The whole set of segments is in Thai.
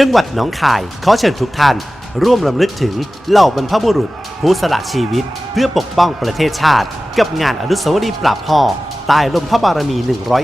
จังหวัดหนองคายขอเชิญทุกท่าน ร่วมรำลึกถึงเหล่าบรรพบุรุษ ผู้สละชีวิต เพื่อปกป้องประเทศชาติ กับงานอนุสาวรีย์ปราบพ่อใต้ลมพระบารมี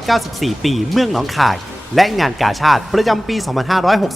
194 ปี เมืองหนองคาย และงานกาชาติประจำปี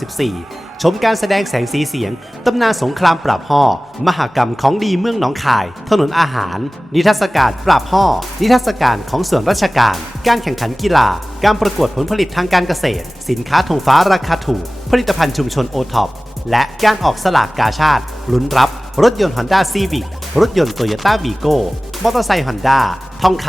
2564 ชมการแสดงแสงสีเสียง ตำนานสงครามปราบห่อ มหกรรมของดีเมืองหนองคาย ถนนอาหาร นิทรรศการปราบห่อ นิทรรศการของส่วนราชการ การแข่งขันกีฬา การประกวดผลผลิตทางการเกษตร สินค้าธงฟ้าราคาถูก ผลิตภัณฑ์ชุมชนโอท็อป และการออกสลากกาชาติ ลุ้นรับ รถยนต์ Honda Civic รถยนต์ Toyota v i g o มอเตอร์ไซค์ Honda ทองค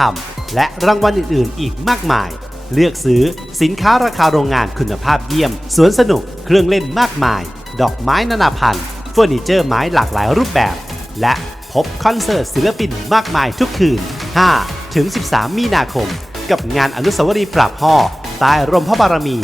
ำและรางวัลอื่น ๆ อีกมากมาย เลือกซื้อสินค้าราคาโรงงานคุณภาพเยี่ยม สวนสนุก เครื่องเล่นมากมาย ดอกไม้นานาพันธุ์เฟอร์นิเจอร์ไม้หลากหลายรูปแบบ และพบคอนเสิร์ตศิลปินมากมายทุกคืน 5 ถึง 13 มีนาคม กับงานอนุสาวรีย์ปราบพ่อใต้ร่มพระบารมี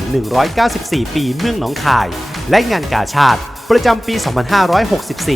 194 ปีเมืองหนองคาย และงานกาชาติ ประจำปี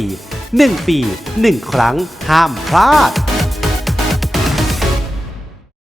2564 1 ปี 1 ครั้งห้ามพลาด